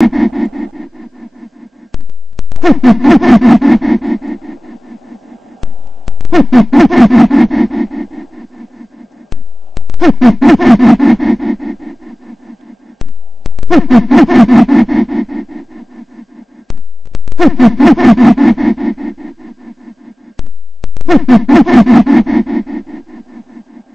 Ha ha ha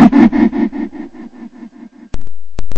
ha!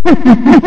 Ha ha ha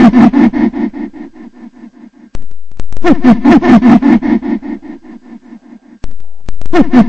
ha! Ha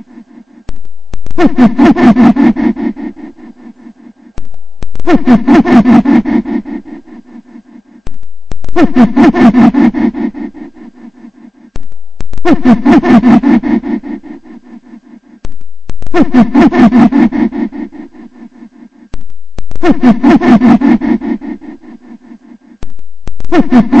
ha ha!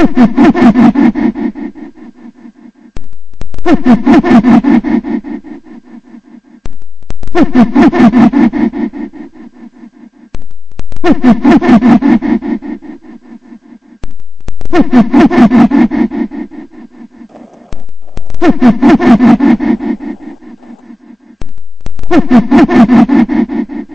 Ha ha ha ha!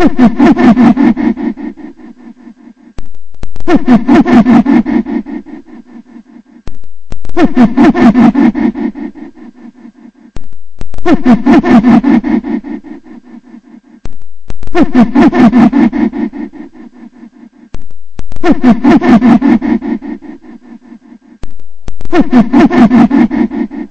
Ha ha ha ha!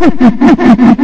Ha ha ha ha ha!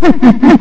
Ha ha ha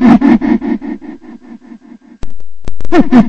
ha! Ha ha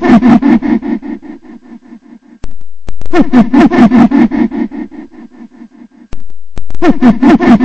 ha! Ha ha ha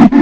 ha!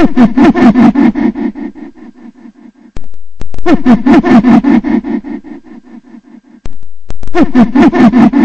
Ha ha ha ha!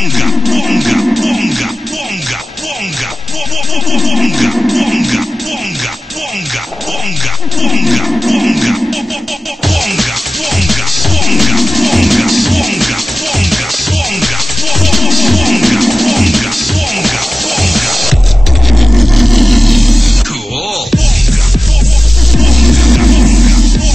ponga, ponga, ponga, ponga.